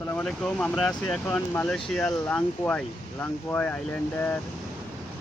আসসালামু আলাইকুম, আমরা আছি এখন মালয়েশিয়ার লাংকোয়াই। লাংকোয়াই আইল্যান্ডের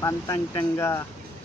Pantai Tengah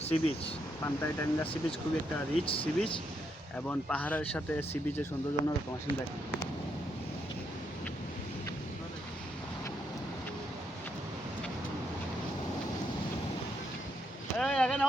sea beach. Pantai Tengah sea beach খুবই একটা রিচ সি বিচ এবং পাহাড়ের সাথে সি বিচের সৌন্দর্য অন্যরকম, আসেন দেখেন।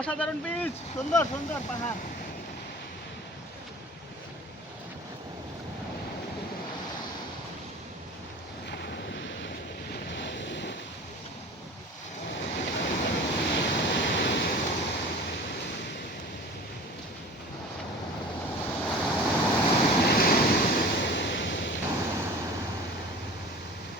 অসাধারণ বিচ সুন্দর সুন্দর পাহাড়।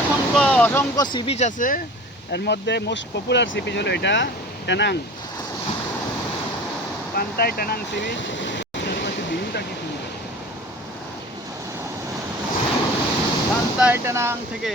অসংখ্য অসংখ্য সি বিচ আছে। এর মধ্যে মোস্ট পপুলার সি বিচ হলো এটা টানাং পান্তাই টানাং সি বিচ পান্তাই টানাং থেকে।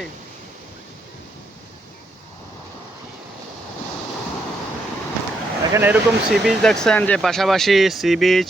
এখানে এরকম সি বিচ দেখছেন যে পাশাপাশি সি বিচ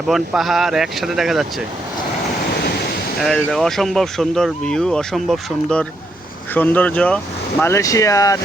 এবং পাহাড় একসাথে দেখা যাচ্ছে। অসম্ভব সুন্দর ভিউ অসম্ভব সুন্দর সৌন্দর্য। মালয়েশিয়ার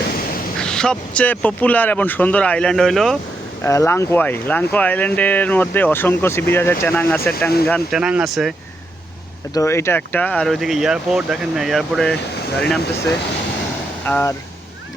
সবচেয়ে পপুলার এবং সুন্দর আইল্যান্ড হইল লাংকোয়াই। লাংকো আইল্যান্ডের মধ্যে অসংখ্য সিবিচ আছে, চেনাং আছে টাঙ্গান টেনাং আছে। তো এটা একটা। আর ওইদিকে এয়ারপোর্ট দেখেন না এয়ারপোর্টে গাড়ি নামতেছে। আর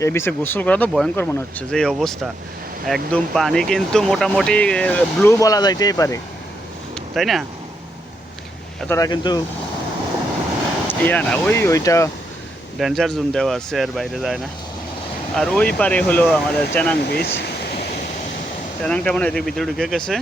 এই বিষয়ে গোসল করা তো ভয়ঙ্কর মনে হচ্ছে, যে অবস্থা। একদম পানি কিন্তু মোটামুটি ব্লু বলা যাইতেই পারে। তাই না? এতটা কিন্তু ইয়া না। ওই, ওইটা ডেঞ্জার জোন দেওয়া আছে, আর বাইরে যায় না। আর ওই পারে হলো আমাদের চেনাং বিচ চেনাংটা মানে এদিকে ভিতরে ঢুকে গেছে।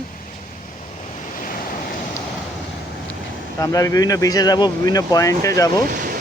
আমরা বিভিন্ন বিচে যাব, বিভিন্ন পয়েন্টে যাব।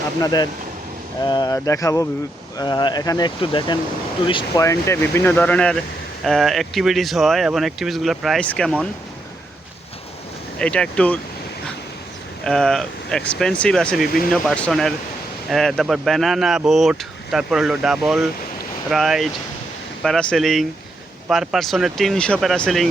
আপনাদের দেখাবো। এখানে একটু দেখেন টুরিস্ট পয়েন্টে বিভিন্ন ধরনের অ্যাক্টিভিটিস হয় এবং অ্যাক্টিভিটিসগুলোর প্রাইস কেমন। এটা একটু এক্সপেন্সিভ আছে বিভিন্ন পার্সনের তারপর ব্যানানা বোট তারপর হলো ডাবল রাইড প্যারাসেলিং পার পার্সনের তিনশো প্যারাসেলিং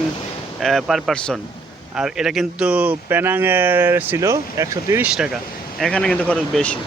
পার পার্সন আর এটা কিন্তু পেনাংয়ের ছিল একশো তিরিশ টাকা। এখানে কিন্তু খরচ বেশি।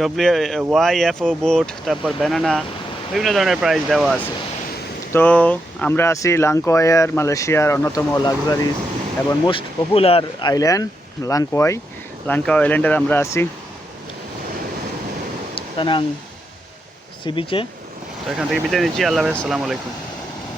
ডব্লিউ ওয়াই এফ ও বোট তারপর ব্যানানা বিভিন্ন ধরনের প্রাইস দেওয়া আছে। তো আমরা আছি লাংকোয়ার মালয়েশিয়ার অন্যতম লাক্সারি এবং most popular island Langkawi Langkawi আইল্যান্ডের আমরা আছি। তানাং সি বিচে তো এখান থেকে বিচে নিচ্ছি আল্লাহ আসসালামু আলাইকুম।